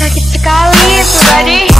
Sakit sekali itu tadi.